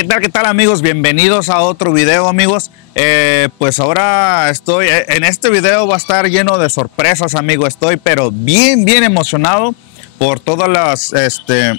tal, qué tal amigos? Bienvenidos a otro video amigos. Eh, pues ahora estoy, eh, en este video va a estar lleno de sorpresas amigos. Estoy pero bien, bien emocionado por todas las este,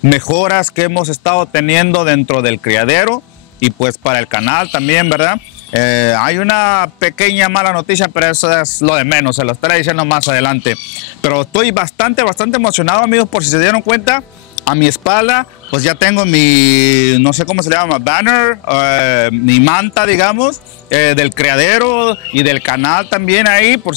mejoras que hemos estado teniendo dentro del criadero y pues para el canal también, ¿verdad? Eh, hay una pequeña mala noticia, pero eso es lo de menos, se lo estaré diciendo más adelante. Pero estoy bastante, bastante emocionado amigos, por si se dieron cuenta a mi espalda, pues ya tengo mi, no sé cómo se llama, banner, eh, mi manta, digamos, eh, del criadero y del canal también ahí, por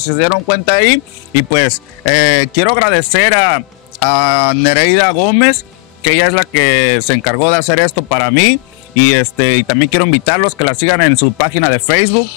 si se dieron cuenta ahí. Y pues eh, quiero agradecer a, a, Nereida Gómez, que ella es la que se encargó de hacer esto para mí. Y, este, y también quiero invitarlos que la sigan en su página de Facebook.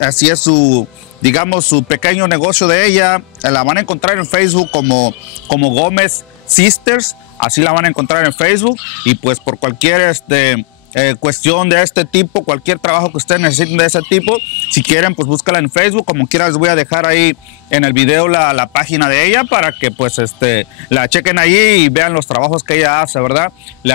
así es su, digamos, su pequeño negocio de ella. La van a encontrar en Facebook como, como Gómez Sisters, así la van a encontrar en Facebook y pues por cualquier este, eh, cuestión de este tipo, cualquier trabajo que ustedes necesiten de ese tipo, si quieren pues búscala en Facebook, como quiera les voy a dejar ahí en el video la, la, página de ella para que pues este, la chequen ahí y vean los trabajos que ella hace, ¿verdad? Le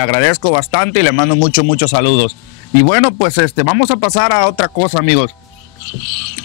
agradezco bastante y le mando muchos, muchos saludos. Y bueno, pues este, vamos a pasar a otra cosa amigos.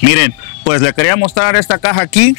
Miren, pues le quería mostrar esta caja aquí.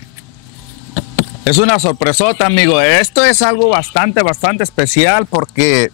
Es una sorpresota, amigo. Esto es algo bastante, bastante especial porque eh,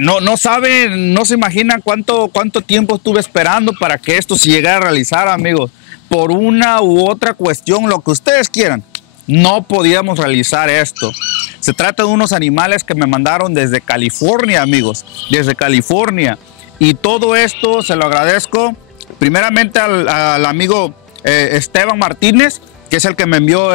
no, no saben, no se imaginan cuánto, cuánto tiempo estuve esperando para que esto se llegara a realizar, amigos. Por una u otra cuestión, lo que ustedes quieran, no podíamos realizar esto. Se trata de unos animales que me mandaron desde California, amigos, desde California. Y todo esto se lo agradezco primeramente al, amigo eh, Esteban Martínez, que es el que me envió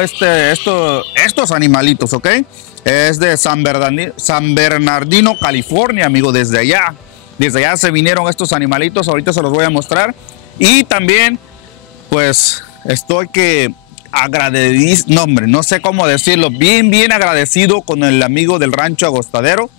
este, esto, estos animalitos, ¿ok? Es de San Bernardino, San Bernardino, California, amigo, desde allá. Desde allá se vinieron estos animalitos, ahorita se los voy a mostrar. Y también, pues, estoy que agradecido, no no sé cómo decirlo, bien, bien agradecido con el amigo del rancho Agostadero,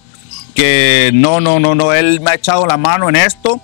que no, no, no, no, él me ha echado la mano en esto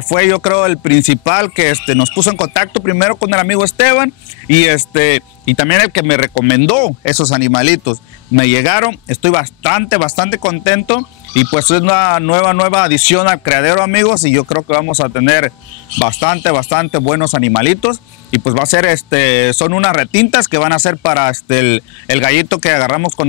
fue yo creo el principal que este, nos puso en contacto primero con el amigo Esteban y, este, y también el que me recomendó esos animalitos. Me llegaron, estoy bastante, bastante contento y pues es una nueva, nueva adición al criadero amigos y yo creo que vamos a tener bastante, bastante buenos animalitos y pues va a ser, este, son unas retintas que van a ser para este, el, gallito que agarramos con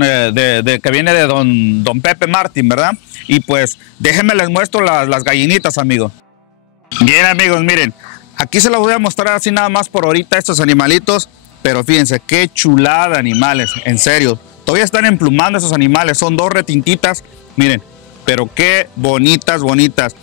de, que viene de don, don Pepe Martín, ¿verdad? Y pues déjenme les muestro las gallinitas amigos. Bien amigos, miren, aquí se los voy a mostrar así nada más por ahorita estos animalitos, pero fíjense qué chulada animales, en serio. Todavía están emplumando esos animales, son dos retintitas, miren, pero qué bonitas, bonitas.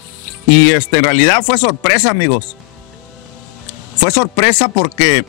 Y este, en realidad fue sorpresa amigos. Fue sorpresa porque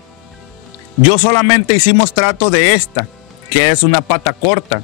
yo solamente hicimos trato de esta, que es una pata corta.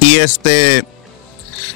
Y este,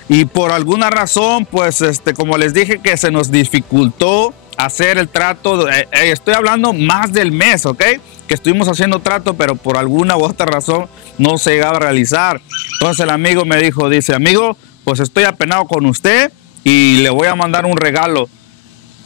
y por alguna razón, pues este, como les dije que se nos dificultó hacer el trato, eh, eh, estoy hablando más del mes, ¿ok? Que estuvimos haciendo trato, pero por alguna u otra razón no se llegaba a realizar. Entonces el amigo me dijo, dice, amigo, pues estoy apenado con usted y le voy a mandar un regalo.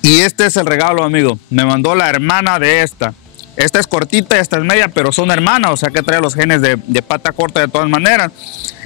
Y este es el regalo, amigo. Me mandó la hermana de esta. Esta es cortita y esta es media, pero son hermanas, o sea que trae los genes de, de pata corta de todas maneras.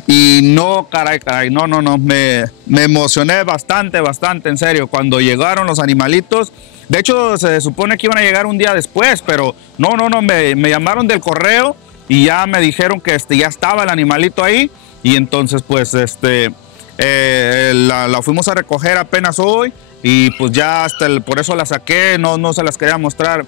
Y no, caray, caray, no, no, no, me, me emocioné bastante, bastante, en serio, cuando llegaron los animalitos. De hecho, se supone que iban a llegar un día después, pero no, no, no, me, me llamaron del correo y ya me dijeron que este, ya estaba el animalito ahí. Y entonces, pues, este, eh, la, la, fuimos a recoger apenas hoy y pues ya hasta el, por eso la saqué, no, no se las quería mostrar,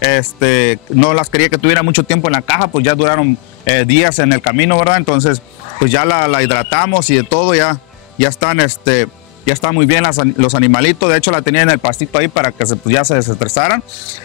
este, no las quería que tuviera mucho tiempo en la caja, pues ya duraron eh, días en el camino, ¿verdad? Entonces, pues ya la, hidratamos y de todo, ya, ya están, este, ya están muy bien los animalitos. De hecho, la tenía en el pastito ahí para que se, pues, ya se desestresaran.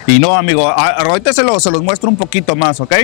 Y no, amigo, ahorita se, se los muestro un poquito más, ¿ok?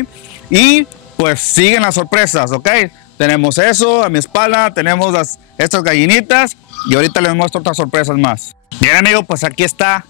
Y pues siguen las sorpresas, ¿ok? Tenemos eso a mi espalda, tenemos las, estas gallinitas y ahorita les muestro otras sorpresas más. Bien, amigo, pues aquí está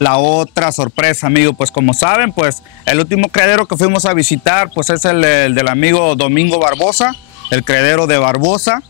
la otra sorpresa, amigo. Pues como saben, pues el último criadero que fuimos a visitar, pues es el, el del amigo Domingo Barbosa el credero de Barbosa.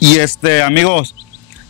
Y este, amigos,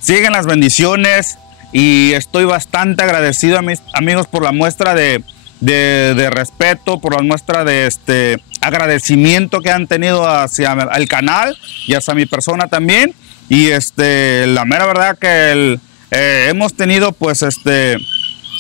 siguen las bendiciones y estoy bastante agradecido a mis amigos por la muestra de, de, respeto, por la muestra de este agradecimiento que han tenido hacia el canal y hacia mi persona también. Y este, la mera verdad que eh, hemos tenido pues este,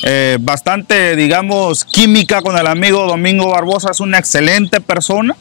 eh, bastante, digamos, química con el amigo Domingo Barbosa. Es una excelente persona,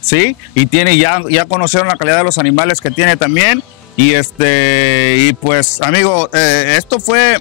¿sí? Y tiene, ya, ya conocieron la calidad de los animales que tiene también. Y este, y pues, amigo, eh, esto fue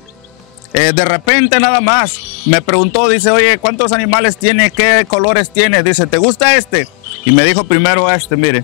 eh, de repente nada más. Me preguntó, dice, oye, ¿cuántos animales tiene? ¿Qué colores tiene? Dice, ¿te gusta este? Y me dijo primero este, mire.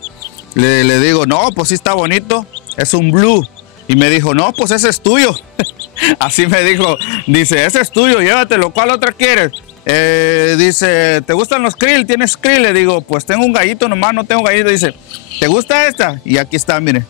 Le, le digo, no, pues sí está bonito. Es un blue. Y me dijo, no, pues ese es tuyo. Así me dijo, dice, ese es tuyo, llévatelo. ¿Cuál otra quieres? Eh, dice, ¿te gustan los krill? ¿Tienes krill? Le digo, pues tengo un gallito nomás, no tengo gallito. Dice, ¿te gusta esta? Y aquí está, mire,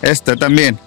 este también.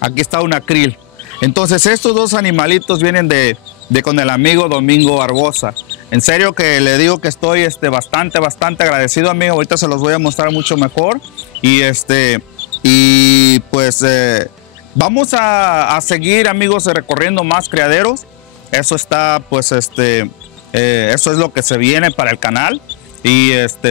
Aquí está una krill. Entonces estos dos animalitos vienen de, con el amigo Domingo Barbosa. En serio que le digo que estoy este, bastante, bastante agradecido, amigo. Ahorita se los voy a mostrar mucho mejor. Y este, y pues eh, vamos a, seguir, amigos, recorriendo más criaderos. Eso está, pues, este, eh, eso es lo que se viene para el canal y este,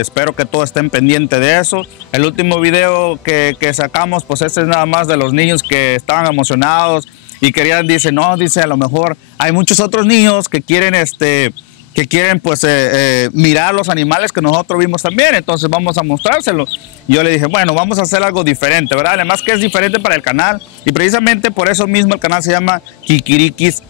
espero que todos estén pendientes de eso. El último video que, que, sacamos, pues ese es nada más de los niños que estaban emocionados y querían, dice, no, dice, a lo mejor hay muchos otros niños que quieren, este, que quieren pues eh, eh, mirar los animales que nosotros vimos también, entonces vamos a mostrárselo. Yo le dije, bueno, vamos a hacer algo diferente, ¿verdad? Además que es diferente para el canal y precisamente por eso mismo el canal se llama Kikirikis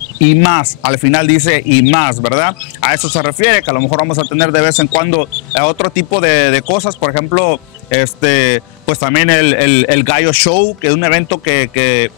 y más. Al final dice y más, ¿verdad? A eso se refiere, que a lo mejor vamos a tener de vez en cuando eh, otro tipo de, cosas, por ejemplo, este, pues también el, el, Gallo Show, que es un evento que, que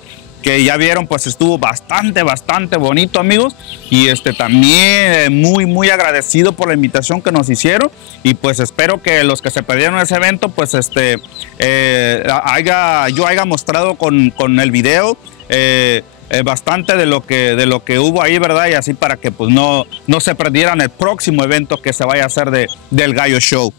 que ya vieron, pues estuvo bastante, bastante bonito, amigos. Y este también eh, muy, muy agradecido por la invitación que nos hicieron. Y pues espero que los que se perdieron ese evento, pues este, eh, haya, yo haya mostrado con, con el video. Eh, bastante de lo que de lo que hubo ahí, ¿verdad? Y así para que pues no, no se perdieran el próximo evento que se vaya a hacer de, del Gallo Show.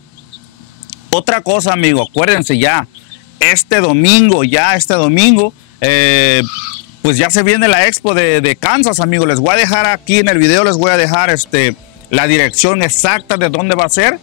Otra cosa, amigo, acuérdense ya, este domingo, ya este domingo, eh, pues ya se viene la expo de, Kansas, amigos. Les voy a dejar aquí en el video, les voy a dejar este, la dirección exacta de dónde va a ser.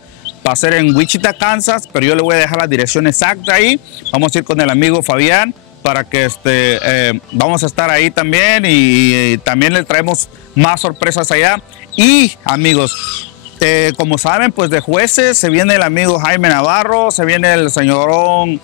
Va a ser en Wichita, Kansas, pero yo le voy a dejar la dirección exacta ahí. Vamos a ir con el amigo Fabián para que este, eh, vamos a estar ahí también y, también le traemos más sorpresas allá. Y amigos, eh, como saben, pues de jueces se viene el amigo Jaime Navarro, se viene el señorón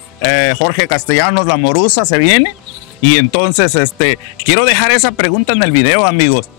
Jorge Castellanos, la Morusa, se viene. Y entonces, este, quiero dejar esa pregunta en el video, amigos.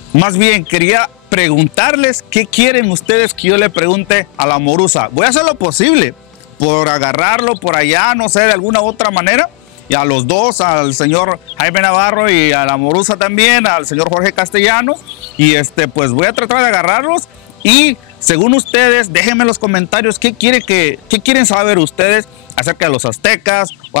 Más bien, quería preguntarles qué quieren ustedes que yo le pregunte a la morusa. Voy a hacer lo posible por agarrarlo por allá, no sé, de alguna otra manera. Y a los dos, al señor Jaime Navarro y a la morusa también, al señor Jorge Castellanos. Y este, pues voy a tratar de agarrarlos y según ustedes, déjenme en los comentarios qué, quiere que, qué quieren saber ustedes acerca de los aztecas o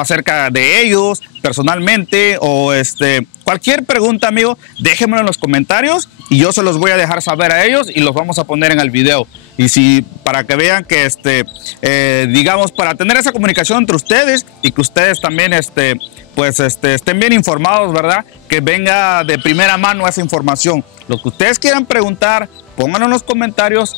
acerca de ellos personalmente o este cualquier pregunta amigo déjenmelo en los comentarios y yo se los voy a dejar saber a ellos y los vamos a poner en el video. Y si para que vean que este eh, digamos para tener esa comunicación entre ustedes y que ustedes también este pues este estén bien informados verdad que venga de primera mano esa información. Lo que ustedes quieran preguntar pónganlo en los comentarios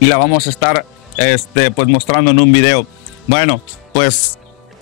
y la vamos a estar este, pues mostrando en un video. Bueno, pues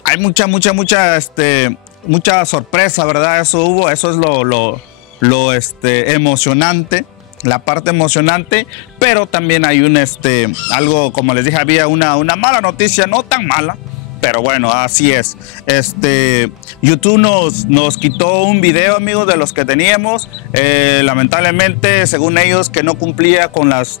hay mucha, mucha, mucha, este, mucha sorpresa, ¿verdad? Eso hubo, eso es lo, lo, lo este, emocionante, la parte emocionante, pero también hay un, este, algo, como les dije, había una, una mala noticia, no tan mala, pero bueno, así es. Este, YouTube nos, nos quitó un video, amigos, de los que teníamos. Eh, lamentablemente, según ellos, que no cumplía con las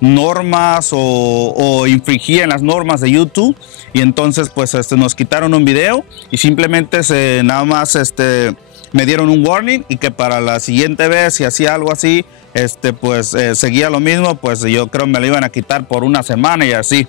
normas o, infringía en las normas de YouTube. Y entonces, pues, este, nos quitaron un video y simplemente se, nada más, este, me dieron un warning y que para la siguiente vez, si hacía algo así, este, pues, eh, seguía lo mismo, pues yo creo me lo iban a quitar por una semana y así.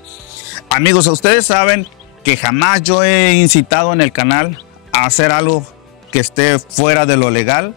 Amigos, ustedes saben que jamás yo he incitado en el canal a hacer algo que esté fuera de lo legal,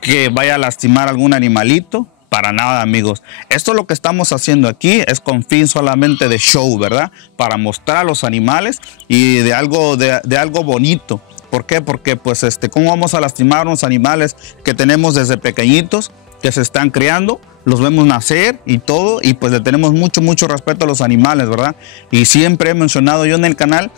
que vaya a lastimar algún animalito. Para nada, amigos. Esto lo que estamos haciendo aquí es con fin solamente de show, ¿verdad? Para mostrar a los animales y de algo, de, algo bonito. ¿Por qué? Porque, pues, este, ¿cómo vamos a lastimar a los animales que tenemos desde pequeñitos, que se están criando? los vemos nacer y todo, y pues le tenemos mucho, mucho respeto a los animales, ¿verdad? Y siempre he mencionado yo en el canal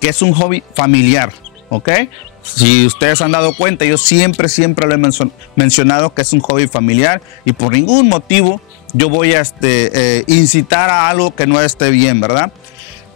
que es un hobby familiar, ¿ok? Si ustedes han dado cuenta, yo siempre, siempre le he mencionado que es un hobby familiar y por ningún motivo yo voy a este, eh, incitar a algo que no esté bien, ¿verdad?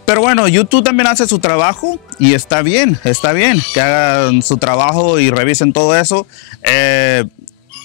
Pero bueno, YouTube también hace su trabajo y está bien, está bien que hagan su trabajo y revisen todo eso. Eh,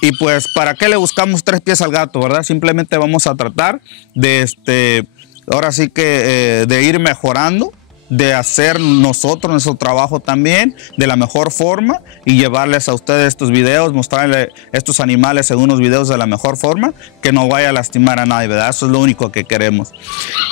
y pues, ¿para qué le buscamos tres pies al gato, verdad? Simplemente vamos a tratar de, este, ahora sí que, eh, de ir mejorando de hacer nosotros nuestro trabajo también de la mejor forma y llevarles a ustedes estos videos, mostrarles estos animales en unos videos de la mejor forma, que no vaya a lastimar a nadie, ¿verdad? Eso es lo único que queremos.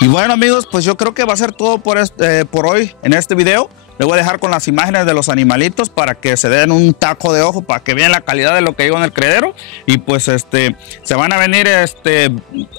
Y bueno amigos, pues yo creo que va a ser todo por, este, por hoy en este video. Les voy a dejar con las imágenes de los animalitos para que se den un taco de ojo, para que vean la calidad de lo que digo en el credero. Y pues este, se van a venir, este,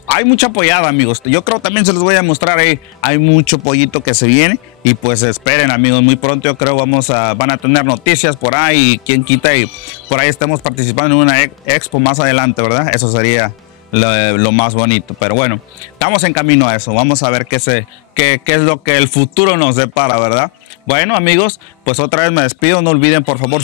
hay mucha pollada amigos. Yo creo también se los voy a mostrar ahí, hay mucho pollito que se viene. Y pues esperen amigos, muy pronto yo creo vamos a, van a tener noticias por ahí. Quien quita y por ahí estemos participando en una expo más adelante, ¿verdad? Eso sería lo, más bonito. Pero bueno, estamos en camino a eso. Vamos a ver qué, se, qué, qué es lo que el futuro nos depara, ¿verdad? Bueno amigos, pues otra vez me despido. No olviden por favor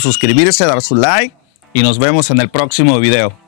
suscribirse, dar su like y nos vemos en el próximo video.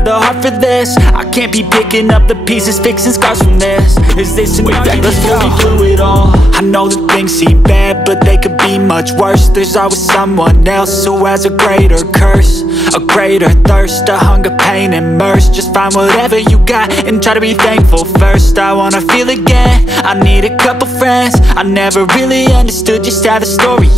the heart for this. I can't be picking up the pieces, fixing scars from this. Is this an Way back before we blew it all. I know that things seem bad, but they could be much worse. There's always someone else who has a greater curse A greater thirst, a hunger, pain, and mercy. Just find whatever you got and try to be thankful first. I wanna feel again, I need a couple friends. I never really understood just how the story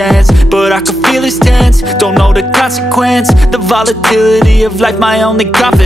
ends But I can feel it's tense, don't know the consequence. The volatility of life, my only confidence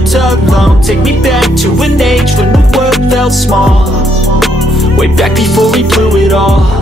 alone Take me back to an age when the world felt small. Way back before we blew it all